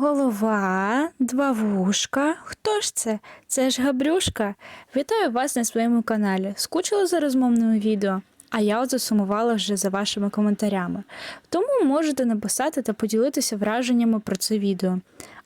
Голова, два вушка. Хто ж це? Це ж Габрюшка. Вітаю вас на своєму каналі. Скучили за розмовними відео? А я от засумувала вже за вашими коментарями. Тому можете написати та поділитися враженнями про це відео.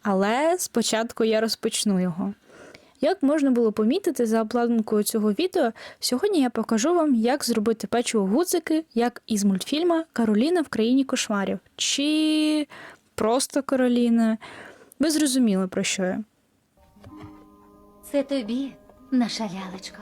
Але спочатку я розпочну його. Як можна було помітити за обладинкою цього відео, сьогодні я покажу вам, як зробити печиво гудзики, як із мультфільма Кароліна в країні кошмарів. Чи просто Кароліна. Ви зрозуміли, про що я. Це тобі, наша лялечко.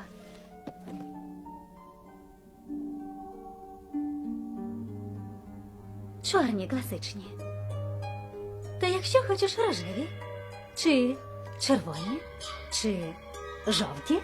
Чорні класичні. Та якщо хочеш рожеві, чи червоні, чи жовті.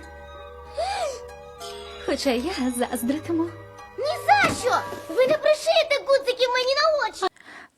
Хоча я заздритиму. Ні за що! Ви не пришиєте гудзиків мені на очі!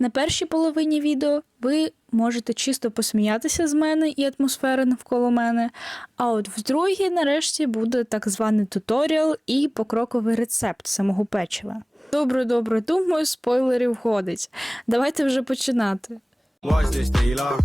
На першій половині відео ви можете чисто посміятися з мене і атмосфери навколо мене. А от в другій, нарешті, буде так званий туторіал і покроковий рецепт самого печива. Добре, добре, думаю, спойлерів ходить. Давайте вже починати. Why's this dealer?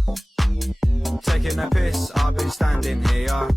Taking a piss, I've been standing here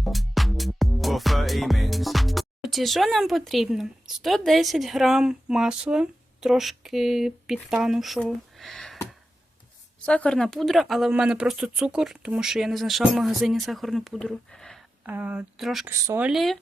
for 30 minutes. Тоді що нам потрібно? 110 грам масла, трошки підтанувшого. Сахарна пудра, але в мене просто цукор, тому що я не знайшла в магазині сахарну пудру. Трошки солі,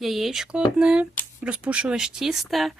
яєчко одне, розпушувач тіста,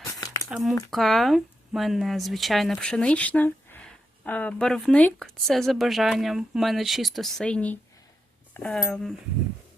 мука, в мене звичайна пшенична. Барвник це за бажанням, в мене чисто синій. Ем,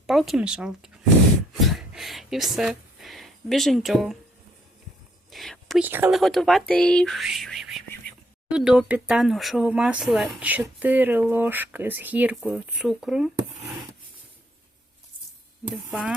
Палки-мішалки. І все. Більше. Поїхали готувати. До підтанувшого масла 4 ложки з гіркою цукру. 2,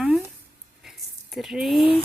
3,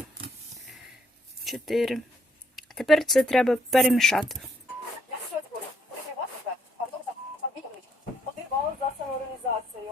4. Тепер це треба перемішати.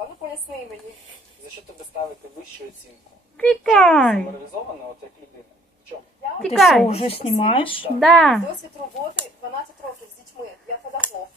Ну поясни мені. За що тебе ставити вищу оцінку? Тікай! Самореалізована, от як людина. В чому? Я Тікай! вже знімаєш? Да. Досвід роботи 12 років з дітьми. Я педагог.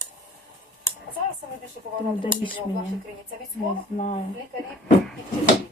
А зараз саме більше повага потрібно в нашій країні. Це військових, лікарів і вчителів.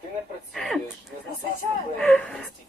Ти не працюєш, не Ну, знайшла звичайно. себе місті.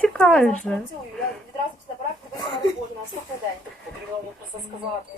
Тікай Я зараз працюю. Я відразу після проекту вийшла на роботу на наступний день. Потрібно йому про це сказати.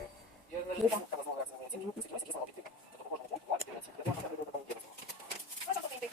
Я не можу розмовляти з ними. Ці люди сама піти. Тобто кожного пункту мати ділянці. Я думаю, що я буду допомогти. Ну, що тут йти?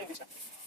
Він більше.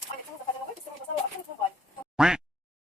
Аня, чому заходила виписати, ми поставили абсолютно валь.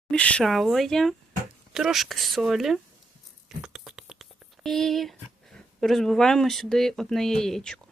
Мішала я трошки солі. І розбиваємо сюди одне яєчко.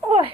Ой!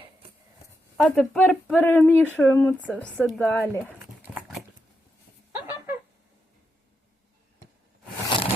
А тепер перемішуємо це все далі.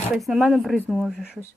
Хтось на мене бризнуло вже щось.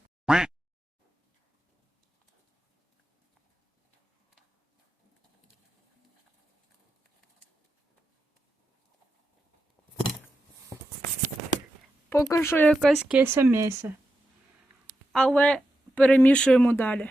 Поки що якась кеся-меся. Але перемішуємо далі.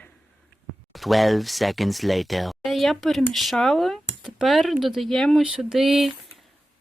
12 seconds later. Я перемішала. Тепер додаємо сюди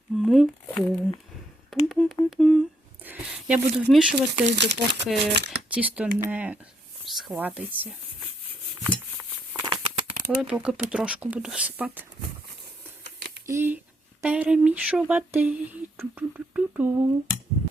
муку. Пум-пум-пум-пум. Я буду вмішувати, допоки тісто не схватиться. Але поки потрошку буду всипати. І перемішувати. Ту-ту-ту-ту-ту. Я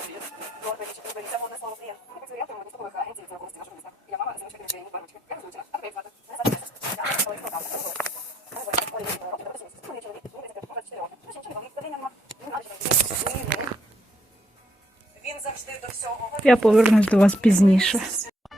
Я повернусь до вас пізніше.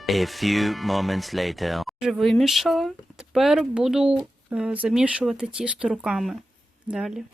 A few moments later. Вже вимішала. Тепер буду е, замішувати тісто руками. Далі.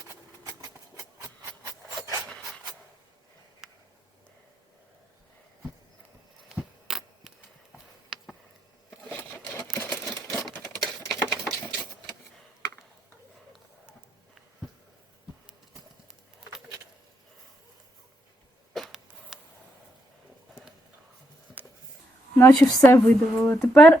Наче все видавила. Тепер.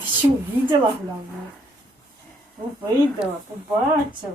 Ти що, видела, главное? Видала, побачила.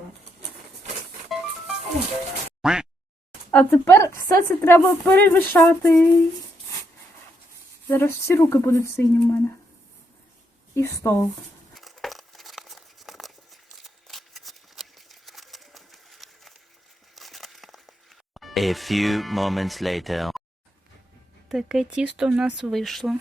А тепер все це треба перемішати. Зараз всі руки будуть сині в мене. І стол. A few moments later. Таке тісто в нас вийшло.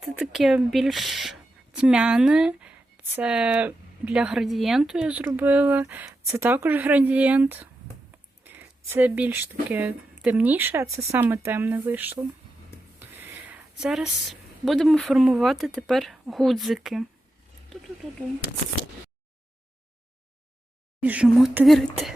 Це таке більш тьмяне. Це для градієнту я зробила. Це також градієнт. Це більш таке темніше, а це саме темне вийшло. Зараз будемо формувати тепер гудзики. Біжимо тирити.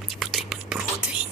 Мені потрібен противень.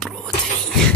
Противень.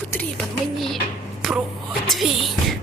Потрібен мені противень.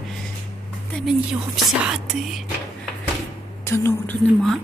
Де мені його взяти? Та ну, тут нема.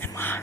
Нема.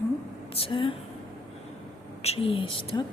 Ну, це чиєсь, так?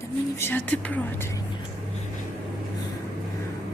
Де мені взяти противень?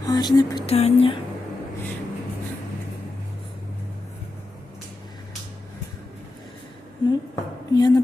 Гарне питання.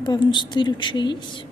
напевно стилю чиїсь.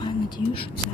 А надію, що це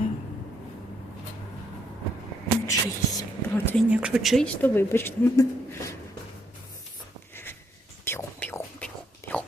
не чиїсь. Противень, якщо чиїсь, то вибачте мене. Бігом, бігом, бігом, бігом.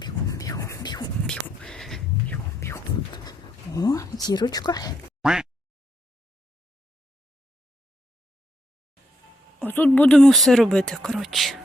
Бігом, бігом, бігом, бігом. Бігом, бігом. О, зірочка. Отут будемо все робити, коротше.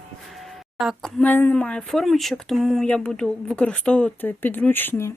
Так, в мене немає формочок, тому я буду використовувати підручні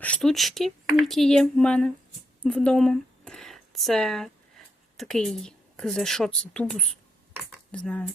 штучки, які є в мене вдома. Це такий, що це, тубус, не знаю.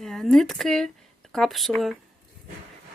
Е, Нитки, капсула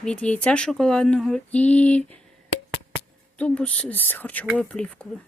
від яйця шоколадного і тубус з харчовою плівкою.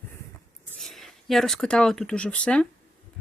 Я розкатала тут уже все,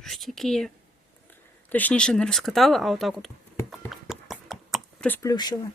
що тільки є. Точніше, не розкатала, а отак от розплющила.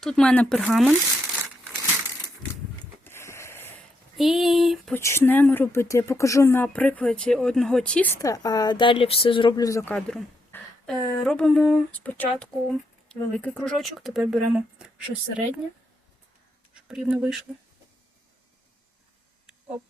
Тут в мене пергамент. І почнемо робити. Я покажу на прикладі одного тіста, а далі все зроблю за кадром. Е, робимо спочатку великий кружочок, тепер беремо щось середнє, щоб рівно вийшло. Оп.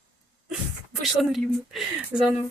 Вийшло на рівно. Заново.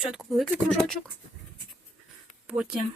Спочатку великий кружочок, потім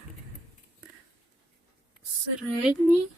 середній.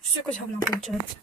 Щось якось говно виходить.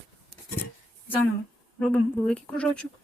Заново робимо великий кружочок.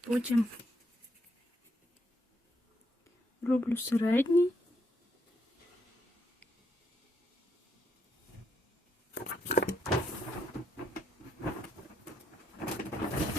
Потім роблю середній.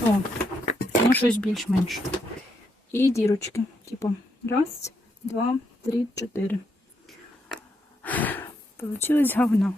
О, щось більш-менш. І дірочки. Типу, раз, два, три, чотири. Получилось говно.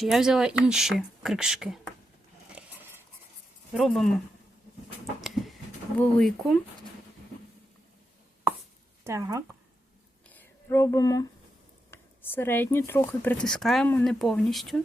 Я взяла інші кришки. Робимо велику. Так. Робимо середню, трохи притискаємо, не повністю.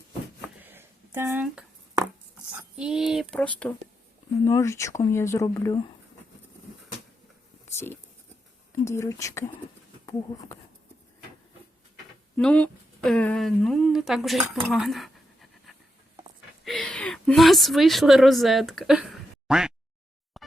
Так. І просто ножичком я зроблю ці дірочки, пуговки. Ну, е, ну, не так вже й погано. У нас вийшла розетка.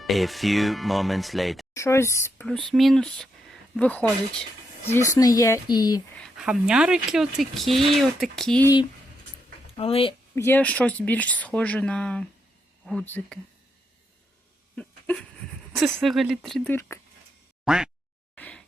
A few moments later. Щось плюс-мінус виходить. Звісно, є і хамнярики отакі, отакі. Але є щось більш схоже на гудзики. Це взагалі три дирки.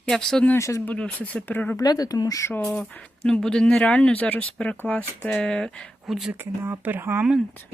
Я все одно зараз буду все це переробляти, тому що ну, буде нереально зараз перекласти гудзики на пергамент,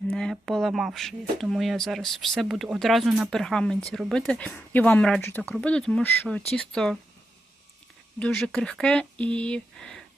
не поламавши їх. Тому я зараз все буду одразу на пергаменті робити. І вам раджу так робити, тому що тісто дуже крихке і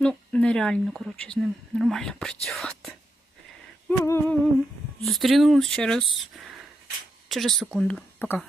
ну, нереально, коротше, з ним нормально працювати. Зустрінемось через, через секунду. Пока.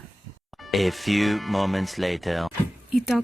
A few moments later. І так,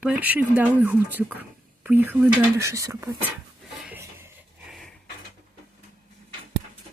перший вдалий гудзик. Поїхали далі щось робити.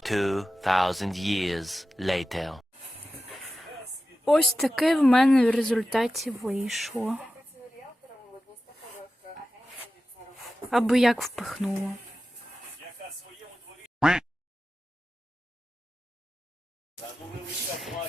Two thousand years later. Ось таке в мене в результаті вийшло. Або як впихнуло.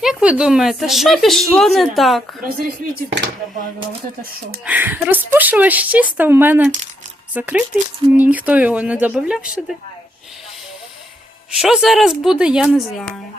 Як ви думаєте, що пішло не так? Разрыхлитель добавила. Вот это что? Розпушувач тіста в мене закритий, ні- ніхто його не додавав сюди. Що зараз буде, я не знаю.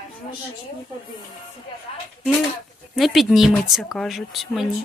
Ну, не підніметься, кажуть мені.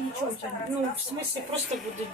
Ну, в смысле, просто будет...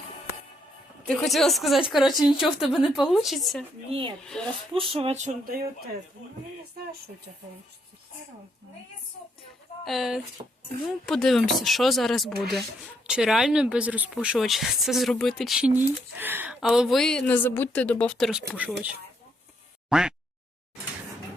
Ти хотіла сказати, коротше, нічого в тебе не вийде? Нет, распушивач он дает это. Ну, я не знаю, что у тебя получится. Е, ну, подивимося, що зараз буде. Чи реально без розпушувача це зробити, чи ні. Але ви не забудьте додати розпушувач.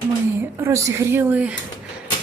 Ми розігріли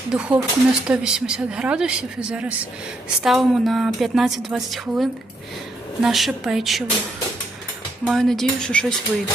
духовку на 180 градусів і зараз ставимо на 15-20 хвилин наше печиво. Маю надію, що щось вийде.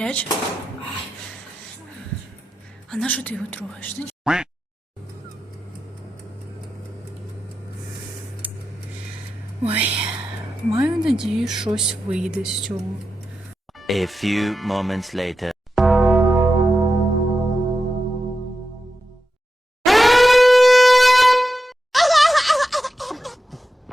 Гаряче? А на що ти його трогаєш? Ой, маю надію, щось вийде з цього. A few moments later.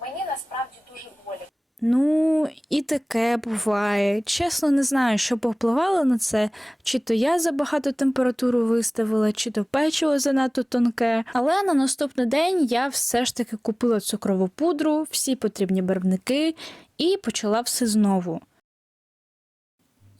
Мені насправді дуже боляче. Ну, і таке буває. Чесно, не знаю, що повпливало на це, чи то я забагато температуру виставила, чи то печиво занадто тонке. Але на наступний день я все ж таки купила цукрову пудру, всі потрібні барвники і почала все знову.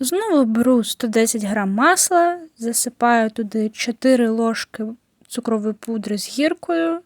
Знову беру 110 грам масла, засипаю туди 4 ложки цукрової пудри з гіркою.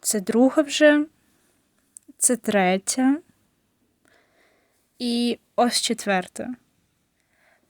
Це друга вже. Це третя. І ось четверте.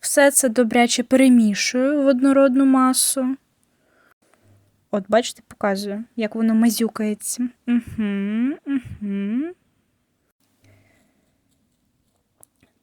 Все це добряче перемішую в однородну масу. От, бачите, показую, як воно мазюкається. Угу, угу.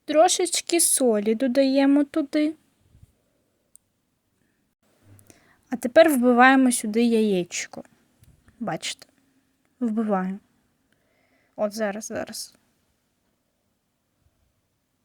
Трошечки солі додаємо туди. А тепер вбиваємо сюди яєчко. Бачите? Вбиваю. От зараз, зараз.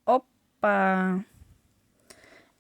Опа.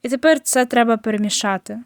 І тепер це треба перемішати.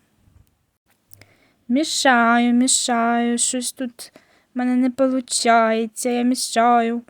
Мішаю, мішаю, щось тут в мене не виходить, я мішаю.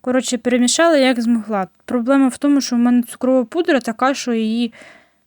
Коротше, перемішала як змогла. Проблема в тому, що в мене цукрова пудра така, що її,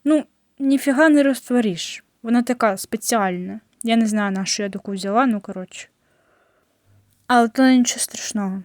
ну, ніфіга не розтвориш. Вона така спеціальна. Я не знаю, на що я таку взяла, ну коротше. Але то нічого страшного.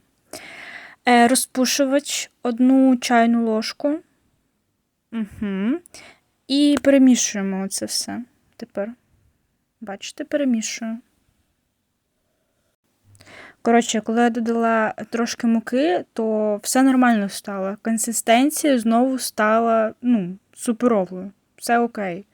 Е, розпушувач одну чайну ложку. Угу. І перемішуємо це все тепер. Бачите, перемішую. Коротше, коли я додала трошки муки, то все нормально стало. Консистенція знову стала ну, суперовою. Все окей.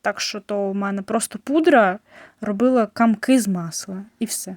Так що то в мене просто пудра робила камки з масла і все.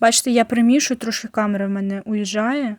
Бачите, я примішую, трошки камера в мене уїжджає.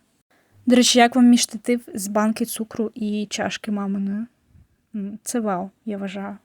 До речі, як вам мій штатив з банки цукру і чашки маминої? Це вау, я вважаю.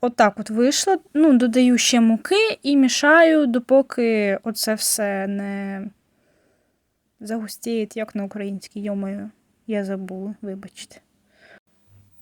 Отак от вийшло. Ну, додаю ще муки і мішаю, допоки оце все не загустіє, як на українській. Йомою, я забула, вибачте.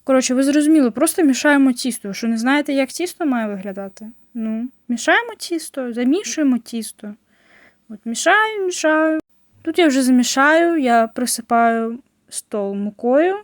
Коротше, ви зрозуміли, просто мішаємо тісто. Що не знаєте, як тісто має виглядати? Ну, мішаємо тісто, замішуємо тісто. От мішаю, мішаю. Тут я вже замішаю, я присипаю стол мукою.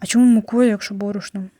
А чому мукою, якщо борошном?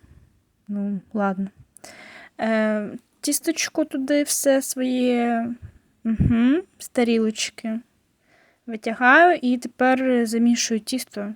Ну, ладно. Е, тісточко туди все своє угу, з тарілочки. Витягаю і тепер замішую тісто,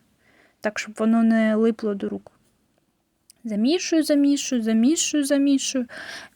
так, щоб воно не липло до рук. Замішую, замішую, замішую, замішую.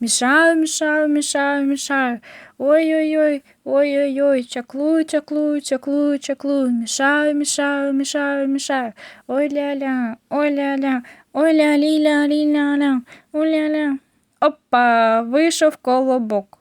Мішаю, мішаю, мішаю, мішаю. Ой-ой-ой, ой-ой-ой, чаклую, чаклую, чаклую, чаклую. Мішаю, мішаю, мішаю, мішаю. Ой ля-ля, ой ля-ля, ой ля-лі-ля-лі-ля-ля, ой ля-ля. Опа, вийшов колобок.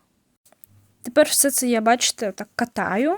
Тепер все це я, бачите, так катаю.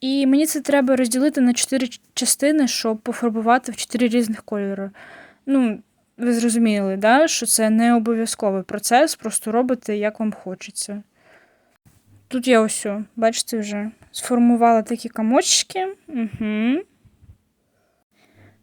І мені це треба розділити на чотири частини, щоб пофарбувати в чотири різних кольори. Ну, ви зрозуміли, да? що це не обов'язковий процес, просто робите, як вам хочеться. Тут я ось, бачите, вже сформувала такі комочки. Угу.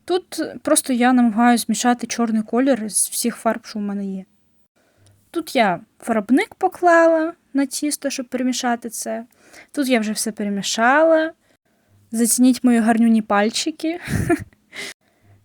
Тут просто я намагаюся змішати чорний колір з всіх фарб, що в мене є. Тут я фарбник поклала на тісто, щоб перемішати це. Тут я вже все перемішала. Зацініть мої гарнюні пальчики.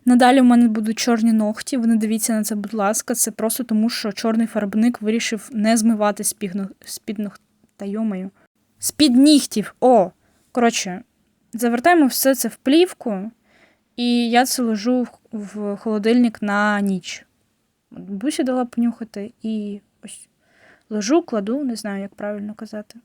Надалі в мене будуть чорні ногті. Ви не дивіться на це, будь ласка. Це просто тому, що чорний фарбник вирішив не змивати з-під ног... Та йомаю. З-під нігтів. О! Коротше, завертаємо все це в плівку, і я це ложу в- холодильник на ніч. От Бабусі дала понюхати і ось ложу, кладу, не знаю, як правильно казати.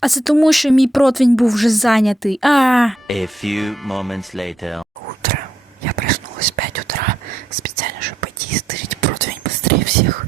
А це тому, що мій противень був вже зайнятий. А! A few moments later. Утро. Я проснулась в 5 утра специально, чтобы пойти и стырить противень быстрее всех.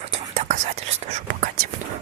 Вот вам доказательство, что пока темно.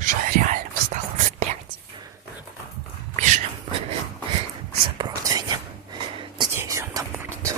Что я реально встала в 5. Бежим за противнем. Надеюсь, он там будет.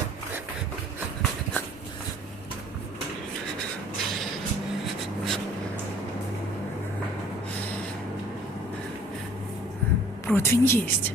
Противень есть.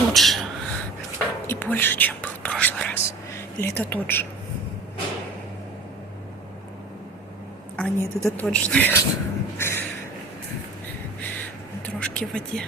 Лучше и больше, чем был в прошлый раз. Или это тот же? А, нет, это тот же, наверное. Трошки в воде.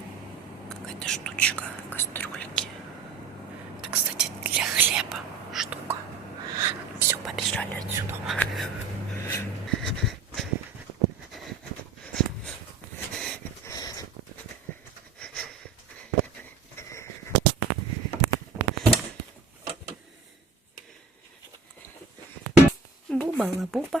Буба-ла-буба.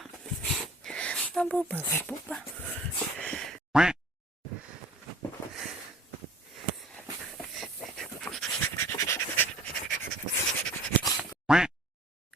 А буба-ла-буба.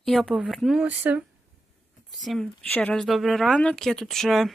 Я повернулася. Всім ще раз добрий ранок. Я тут вже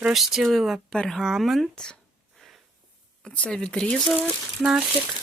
розстілила пергамент. Оце відрізала нафіг.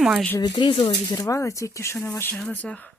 Майже відрізала, відірвала, тільки що на ваших глазах.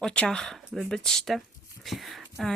Очах, вибачте.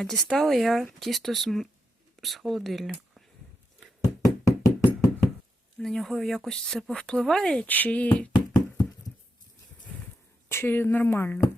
Дістала я тісто з, з холодильника. На нього якось це повпливає, чи чи нормально.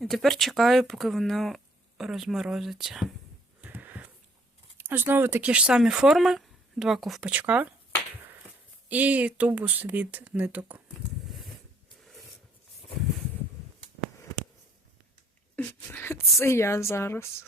І тепер чекаю, поки воно розморозиться. Знову такі ж самі форми, два ковпачка і тубус від ниток. Це я зараз.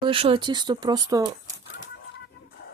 Лишила тісто просто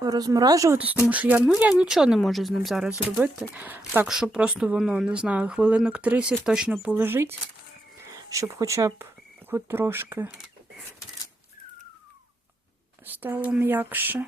розморажуватись, тому що я, ну, я нічого не можу з ним зараз зробити. Так що просто воно, не знаю, хвилинок 30 точно полежить, щоб хоча б хоч трошки стало м'якше.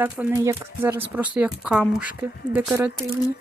Так вони як зараз просто як камушки декоративні.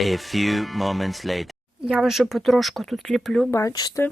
A few moments later. Я вже потрошку тут ліплю, бачите.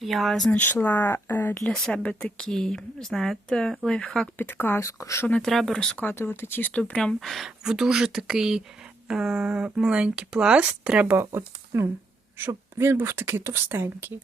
Я знайшла е, для себе такий, знаєте, лайфхак підказку, що не треба розкатувати тісто прям в дуже такий е, маленький пласт. Треба, от, ну, щоб він був такий товстенький.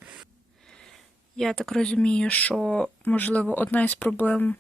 Я так розумію, що, можливо, одна із проблем,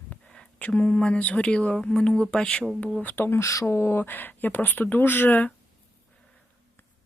чому в мене згоріло минуле печиво, було в тому, що я просто дуже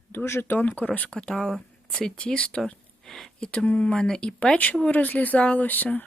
дуже тонко розкатала це тісто, і тому в мене і печиво розлізалося,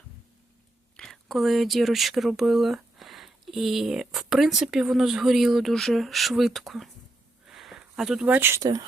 коли я дірочки робила. І, в принципі, воно згоріло дуже швидко. А тут, бачите,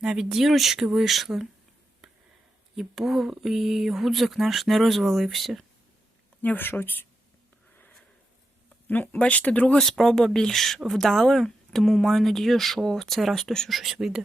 навіть дірочки вийшли, і, гудзик наш не розвалився. Я в шоці. Ну, бачите, друга спроба більш вдала, тому маю надію, що цей раз точно щось вийде.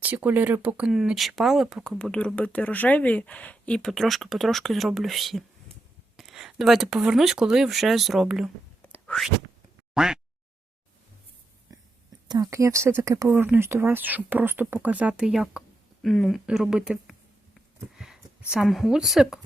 Ці кольори поки не чіпала, поки буду робити рожеві, і потрошки-потрошки зроблю всі. Давайте повернусь, коли вже зроблю. Так, я все-таки повернусь до вас, щоб просто показати, як ну, робити сам гудзик.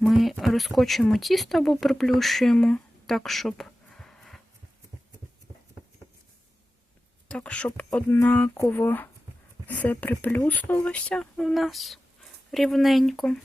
Ми розкочуємо тісто або приплющуємо, так, щоб так, щоб однаково все приплюснулося у нас рівненько.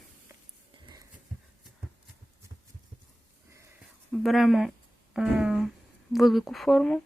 Беремо е, велику форму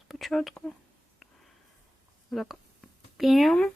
спочатку. Так. П'ям.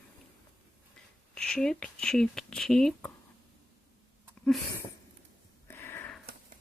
Чик-чик-чик.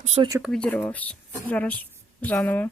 Кусочок відірвався. Зараз заново.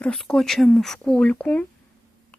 Розкочуємо в кульку.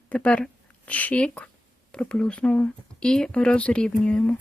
Тепер чик, проплюснуло. І розрівнюємо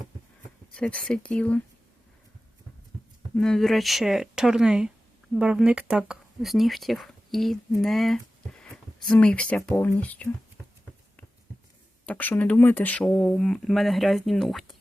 це все діло. Ну, до речі, чорний барвник так з нігтів і не змився повністю. Так що не думайте, що у мене грязні ногті.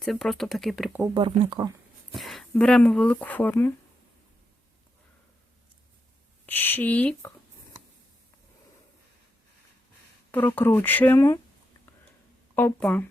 Це просто такий прикол барвника. Беремо велику форму. Чік. Прокручуємо. Опа.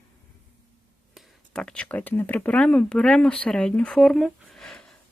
Так, чекайте, не прибираємо. Беремо середню форму.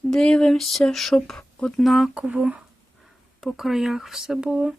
Дивимося, щоб однаково по краях все було.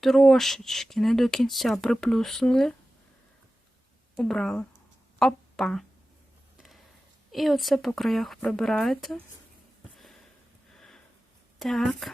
Трошечки не до кінця приплюснули. Убрали. Опа. І оце по краях прибираєте. Так.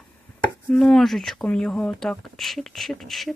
Ножичком його отак чик-чик-чик.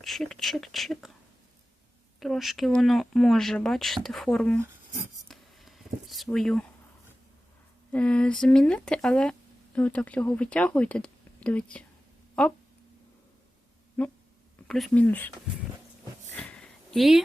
Чик-чик-чик. Трошки воно може, бачите, форму свою е, змінити, але отак його витягуєте, дивіться. Оп. Ну, плюс-мінус. І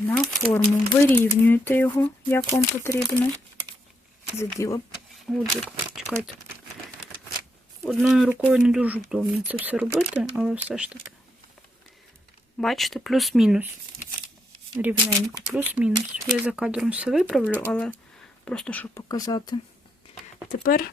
на форму вирівнюєте його, як вам потрібно. Заділа гудзик. Чекайте. Одною рукою не дуже вдобно це все робити, але все ж таки. Бачите, плюс-мінус. Рівненько, плюс-мінус. Я за кадром все виправлю, але просто щоб показати. Тепер,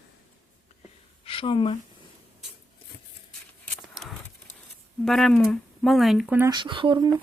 що ми? Беремо маленьку нашу форму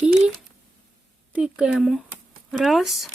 і тикаємо. Раз.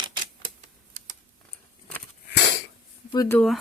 Видула.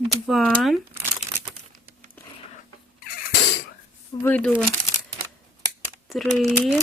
Два. Видула. Три.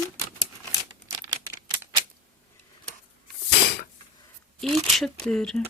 І чотири.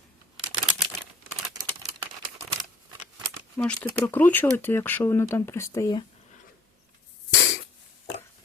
Можете прокручувати, якщо воно там пристає.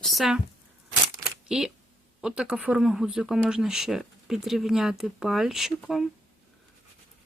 Все. І от така форма гудзика можна ще підрівняти пальчиком,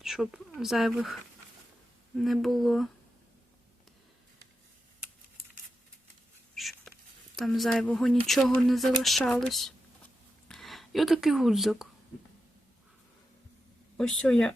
щоб зайвих не було. Щоб там зайвого нічого не залишалось. І отакий гудзик. Ось я,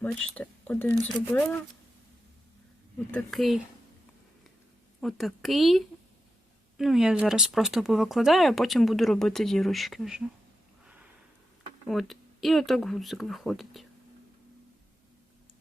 бачите, один зробила. Отакий, отакий Ну, я зараз просто повикладаю, а потім буду робити дірочки вже. От. І отак гудзик виходить.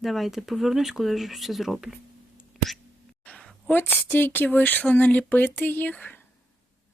Давайте повернусь, коли вже все зроблю. От стільки вийшло наліпити їх.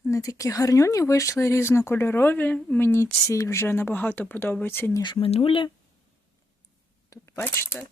Вони такі гарнюні вийшли різнокольорові. Мені ці вже набагато подобаються, ніж минулі. Тут бачите.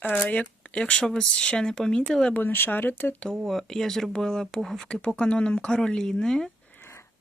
Е, як, якщо ви ще не помітили або не шарите, то я зробила пуговки по канонам Кароліни.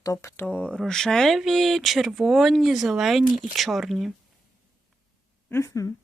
Тобто рожеві, червоні, зелені і чорні. Угу.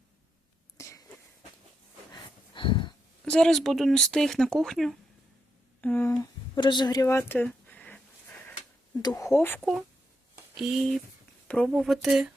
Зараз буду нести їх на кухню, е, розігрівати духовку і пробувати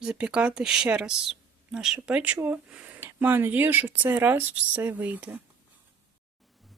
запікати ще раз наше печиво. Маю надію, що в цей раз все вийде.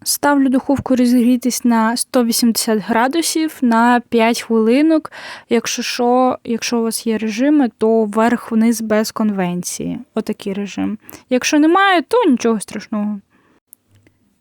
Ставлю духовку розігрітись на 180 градусів на 5 хвилинок. Якщо що, якщо у вас є режими, то вверх-вниз без конвенції. Отакий режим. Якщо немає, то нічого страшного.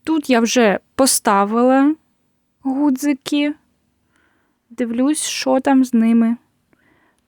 Тут я вже поставила гудзики. Дивлюсь, що там з ними.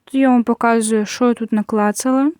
Тут я вам показую, що я тут наклацала.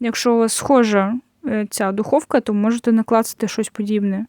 Якщо у вас схожа е, ця духовка, то можете наклацати щось подібне.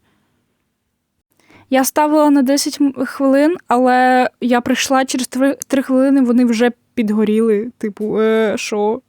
Я ставила на 10 хвилин, але я прийшла через 3 хвилини, вони вже підгоріли. Типу, е, що?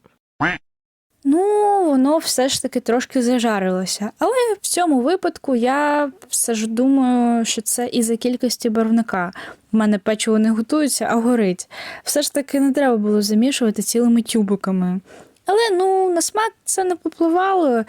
Ну, воно все ж таки трошки зажарилося. Але в цьому випадку я все ж думаю, що це із-за кількості барвника. У мене печиво не готується, а горить. Все ж таки не треба було замішувати цілими тюбиками. Але ну, на смак це не попливало.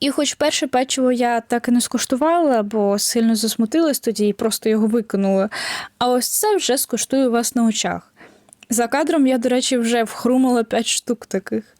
І хоч перше печиво я так і не скуштувала, бо сильно засмутилась тоді і просто його викинула. А ось це вже скуштую вас на очах. За кадром я, до речі, вже вхрумала 5 штук таких.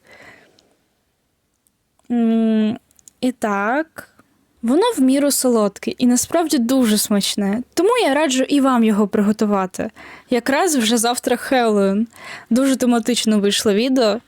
І так, воно в міру солодке і насправді дуже смачне. Тому я раджу і вам його приготувати. Якраз вже завтра Хеллоуін. Дуже тематично вийшло відео.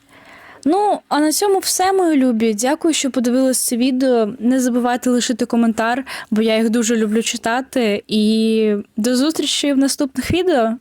Ну, а на цьому все, мої любі. Дякую, що подивились це відео. Не забувайте лишити коментар, бо я їх дуже люблю читати. І до зустрічі в наступних відео.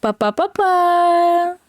Па-па-па-па!